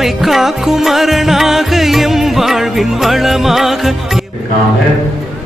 நம்மை காக்கும் அரணாக எம் வாழ்வின் வளமாக.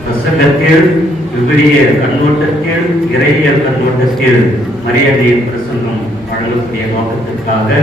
பிரசங்கத்தில் விவிலிய கண்ணோட்டத்தில் இறையியல் கண்ணோட்டத்தில் மரியாதையின் பிரசங்கம் வழங்கக்கூடிய நோக்கத்திற்காக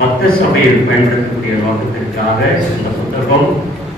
மத்த சபையில் பயன்படுத்தக்கூடிய நோக்கத்திற்காக இந்த புத்தகம்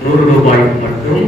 நூறு ரூபாய்க்கு மட்டும்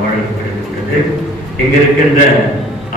வழங்கப்படுகின்றது. இங்கிருக்கின்ற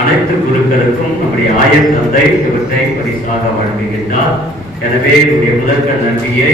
அனைத்து குருக்களுக்கும் நம்முடைய ஆயர் தந்தை இவற்றை பரிசாக வழங்குகின்றார். எனவே என்னுடைய முதற்க நன்றியை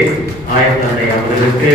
ஆயத்தந்தை அவர்களுக்கு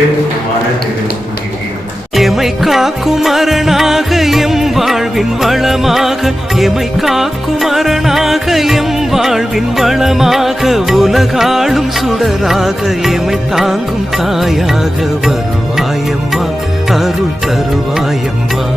எமை காக்கும் அரணாக எம் வாழ்வின் வளமாக எமை காக்கும் அரணாக எம் வாழ்வின் வளமாக உலகாளும் சுடராக எமை தாங்கும் தாயாக வருவாயம்மா அருள் தருவாயம்மா.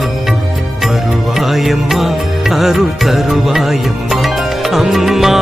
வருவாயம்மா அருள் தருவாயம்மா. அம்மா